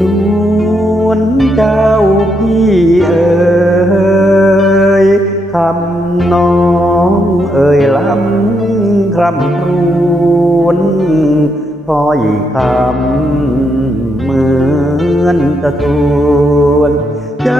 นวลเจ้าพี่เอ๋ยคำน้องเอ่ยล้ำคำครวนพ้อยคำเหมือนตะทวนใจ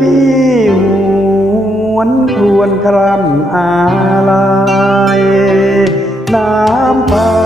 พี่หวนครวนครำอาลัยน้ำตา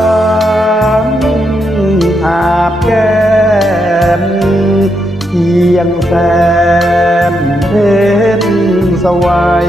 สวัย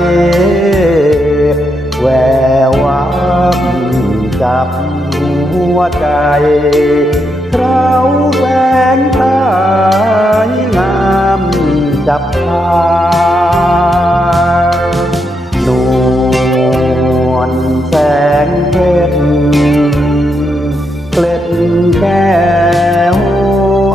แวววับจับหัวใจเราแสงทายงามจับตา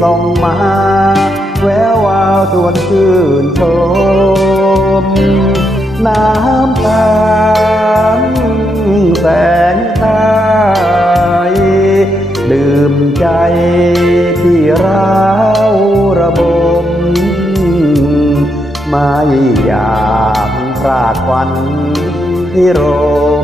ส่องมา แวววาวชวนชื่นชม น้ำตาแสงไทยดื่มใจที่ร้าวระบม ไม่อยากพรากควันที่ร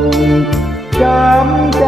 มจำใจ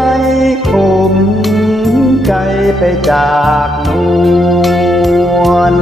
คม ใจไปจากนวล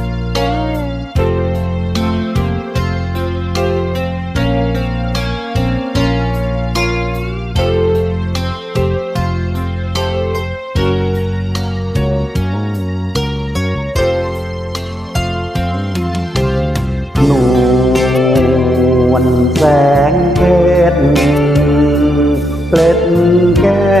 แก้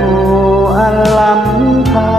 วอล้ำค่า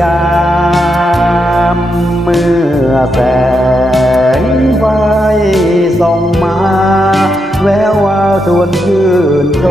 ยามเมื่อแสงไฟส่องมา แวววาวชวนชื่นช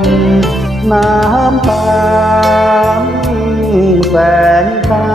มน้ำตาแสงตา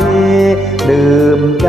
ยดื่มใจ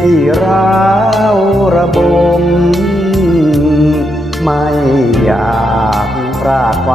ที่ร้าวระบม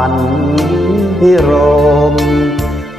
ฝันที่โรม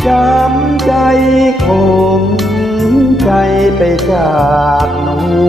จำใจคงใจไปจากหนู